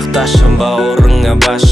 досым құшақташы бауырыңа баш.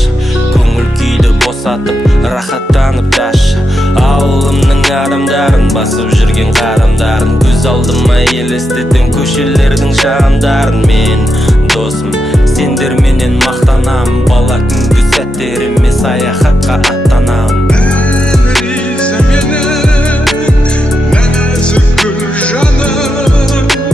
Көңіл күйді босатып рахаттанып ташы. Ауылымның адамдарын басып жүрген қадамдарын көз алдыма елестетем көшелердің шамдарын. Мен досым сендерменен мақтанам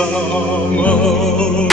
ризамын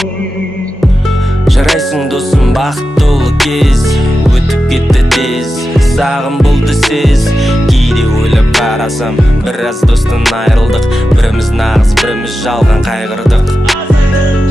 жарайсың досым бақыт толы кез. Өтіп кетті тез. Сағым болды сез. Кейде ойлап қарасам біраз достан айырылдық біріміз нағыз біріміз жалған қайғырдық.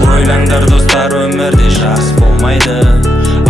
Ойлаңдар достар өмірде жас болмайды.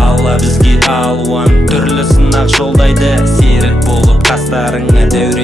Алла бізге алуан түрлі сынақ жолдайды. Серік болып қастарыңа дәу